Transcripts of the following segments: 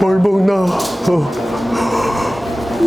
뭘 먹나?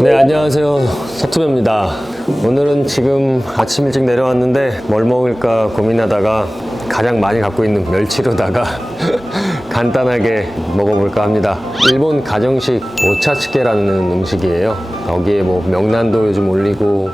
네, 안녕하세요. 서투입니다 오늘은 지금 아침 일찍 내려왔는데 뭘 먹을까 고민하다가 가장 많이 갖고 있는 멸치로다가 간단하게 먹어볼까 합니다. 일본 가정식 오차츠케라는 음식이에요. 여기에 뭐 명란도 요즘 올리고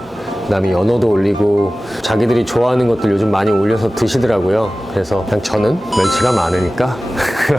그다음에 연어도 올리고 자기들이 좋아하는 것들 요즘 많이 올려서 드시더라고요. 그래서 그냥 저는 멸치가 많으니까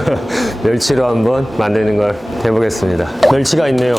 멸치로 한번 만드는 걸 해보겠습니다. 멸치가 있네요.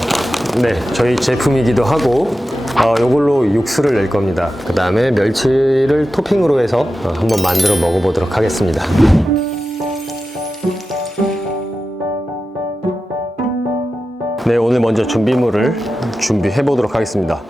네, 저희 제품이기도 하고 어, 요걸로 육수를 낼 겁니다. 그 다음에 멸치를 토핑으로 해서 어, 한번 만들어 먹어보도록 하겠습니다. 네, 오늘 먼저 준비물을 준비해 보도록 하겠습니다.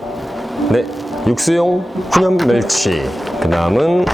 네, 육수용 훈연 멸치. 그 다음은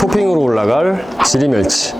토핑으로 올라갈 지리 멸치.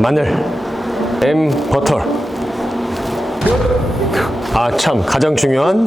마늘. M 버터. 아, 참, 가장 중요한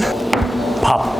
밥.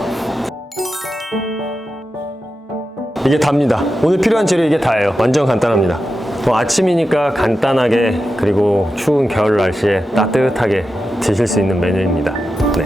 이게 답니다. 오늘 필요한 재료 이게 다예요. 완전 간단합니다. 뭐 아침이니까 간단하게 그리고 추운 겨울 날씨에 따뜻하게 드실 수 있는 메뉴입니다. 네.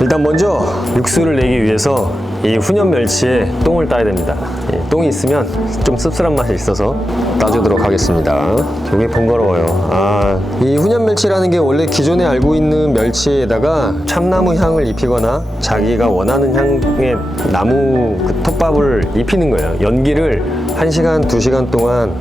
일단 먼저 육수를 내기 위해서 이 훈연 멸치에 똥을 따야 됩니다. 예, 똥이 있으면 좀 씁쓸한 맛이 있어서 따주도록 하겠습니다. 이게 번거로워요. 아, 이 훈연 멸치라는 게 원래 기존에 알고 있는 멸치에다가 참나무 향을 입히거나 자기가 원하는 향의 나무 그 톱밥을 입히는 거예요. 연기를 1시간, 2시간 동안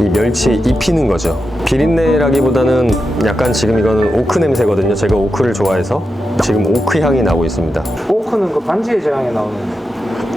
이 멸치에 입히는 거죠. 비린내라기보다는 약간 지금 이거는 오크 냄새거든요. 제가 오크를 좋아해서 지금 오크 향이 나고 있습니다. 오크는 그 반지의 제왕에 나오는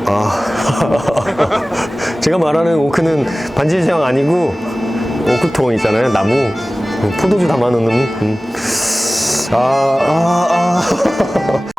아, 제가 말하는 오크는 반지의 제왕 아니고 오크통 있잖아요. 나무 그 포도주 담아놓는. 음. 아, 아, 아.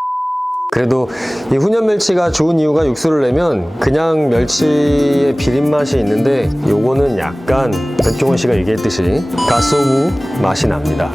그래도 이 훈연 멸치가 좋은 이유가 육수를 내면 그냥 멸치의 비린 맛이 있는데 요거는 약간 백종원 씨가 얘기했듯이 가소부 맛이 납니다.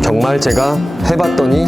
정말 제가 해봤더니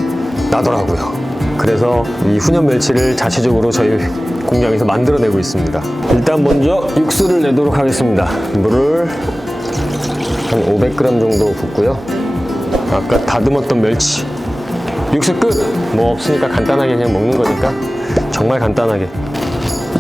나더라고요. 그래서 이 훈연 멸치를 자체적으로 저희 공장에서 만들어내고 있습니다. 일단 먼저 육수를 내도록 하겠습니다. 물을 한 500g 정도 붓고요. 아까 다듬었던 멸치 육수 끝! 뭐 없으니까 간단하게 그냥 먹는 거니까. 정말 간단하게.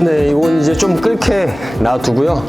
네 이건 이제 좀 끓게 놔두고요.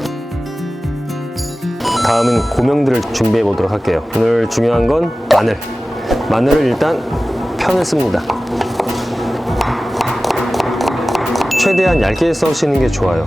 다음은 고명들을 준비해 보도록 할게요. 오늘 중요한 건 마늘. 마늘을 일단 편을 씁니다. 최대한 얇게 써시는 게 좋아요.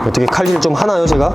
어떻게 칼질 좀 하나요 제가?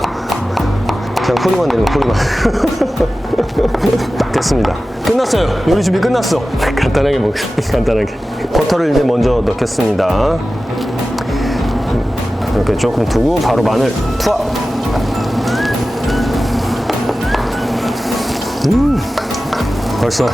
그냥 소리만 내는 거 소리만. 됐습니다 끝났어요. 요리 준비 끝났어. 간단하게 먹겠습니다. 간단하게. 버터를 이제 먼저 넣겠습니다. 이렇게 조금 두고 바로 마늘 투하. 음! 벌써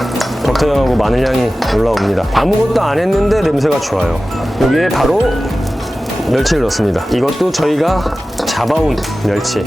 버터 향하고 마늘 향이 올라옵니다. 아무것도 안 했는데 냄새가 좋아요. 여기에 바로 멸치를 넣습니다. 이것도 저희가 잡아온 멸치.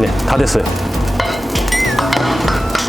네, 다 됐어요.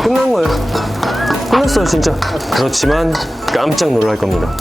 끝난 거예요. 끝났어요, 진짜. 그렇지만 깜짝 놀랄 겁니다.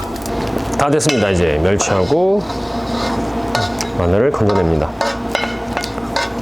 다 됐습니다, 이제. 멸치하고 마늘을 건져냅니다.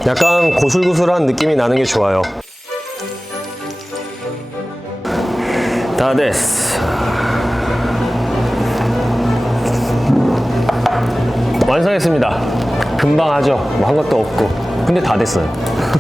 약간 고슬고슬한 느낌이 나는 게 좋아요. 다 됐어. 완성했습니다. 금방 하죠. 뭐 한 것도 없고. 근데 다 됐어요.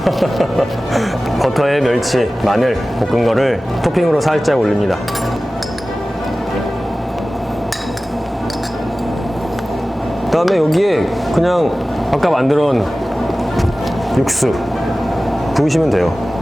버터에 멸치, 마늘 볶은 거를 토핑으로 살짝 올립니다. 그다음에 여기에 그냥 아까 만들어 놓은 육수 부으시면 돼요.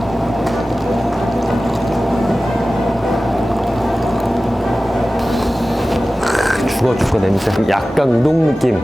죽어 죽어 냄새 약간 우동 느낌.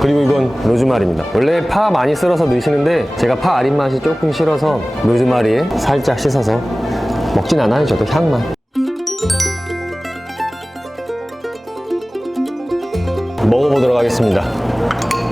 그리고 이건 로즈마리입니다. 원래 파 많이 썰어서 넣으시는데 제가 파 아린 맛이 조금 싫어서 로즈마리에 살짝 씻어서 먹진 않아요 저도 향만. 먹어보도록 하겠습니다.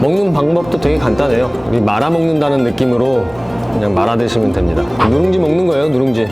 먹는 방법도 되게 간단해요. 우리 말아 먹는다는 느낌으로 그냥 말아 드시면 됩니다. 누룽지 먹는 거예요 누룽지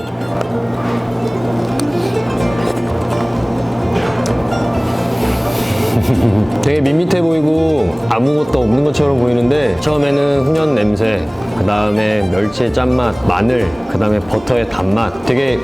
되게 밋밋해 보이고 아무것도 없는 것처럼 보이는데 처음에는 훈연 냄새 그 다음에 멸치의 짠맛 마늘 그 다음에 버터의 단맛 되게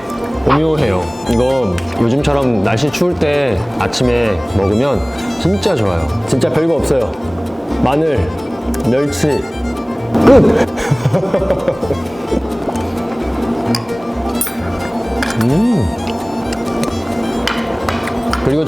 오묘해요. 이거 요즘처럼 날씨 추울 때 아침에 먹으면 진짜 좋아요. 진짜 별거 없어요. 마늘, 멸치, 끝!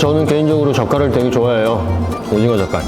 저는 개인적으로 젓갈을 되게 좋아해요. 오징어 젓갈.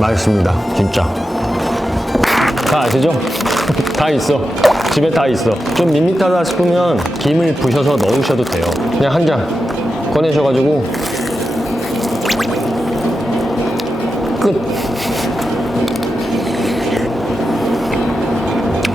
맛있습니다. 진짜. 다 아시죠? 다 있어. 집에 다 있어. 좀 밋밋하다 싶으면 김을 부셔서 넣으셔도 돼요. 그냥 한 장 꺼내셔가지고 끝.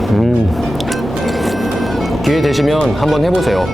음. 기회 되시면 한번 해보세요.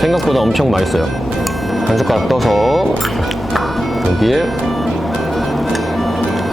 생각보다 엄청 맛있어요. 한 숟가락 떠서 여기에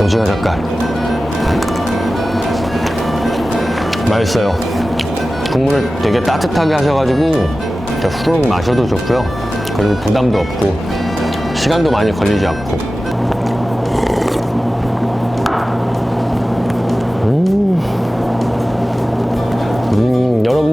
오징어 젓갈. 맛있어요. 국물을 되게 따뜻하게 하셔가지고 후루룩 마셔도 좋고요. 그리고 부담도 없고 시간도 많이 걸리지 않고.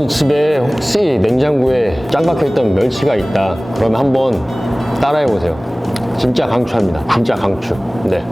집에 혹시 냉장고에 짱 박혀있던 멸치가 있다. 그러면 한번 따라해보세요. 진짜 강추합니다. 진짜 강추. 네.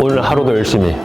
오늘 하루도 열심히